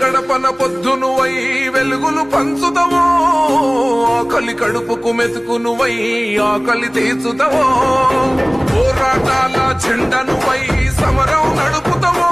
పొద్దునువై వెలుగులు పంచుతవో ఆకలి కడుపుకు మెతుకునువై ఆకలి తీర్చుతవో పోరాటాల చెండనువై సమరం నడుపుతవో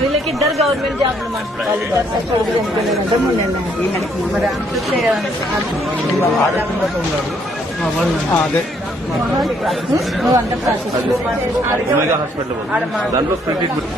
వీళ్ళకిద్దరు గవర్నమెంట్ జాబ్లు మాట్లాడాలి. అదే. నువ్వు అంత ప్రాసెస్ ఒమేగా హాస్పిటల్ పోతుంది. దాంట్లో ఫ్రీ ట్రీట్మెంట్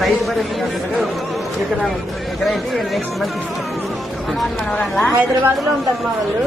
హైదరాబాద్లో ఉంటారు మా వాళ్ళు.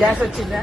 గ్యాస్ వచ్చిందా?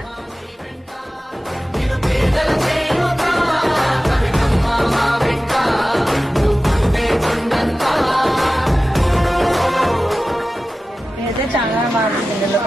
చాలా పిల్లల్లో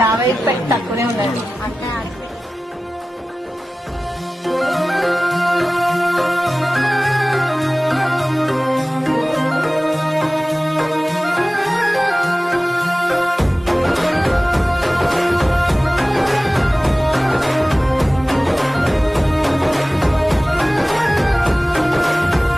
యాభై పెట్టి తక్కువనే ఉందండి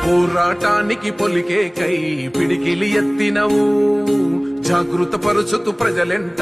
పోరాటానికి పొలికే కై పిడికిలి ఎత్తినవు. జాగృత పరుచుతూ ప్రజలెంట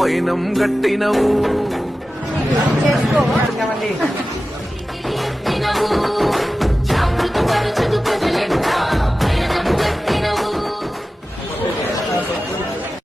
పైనం గట్టినవు.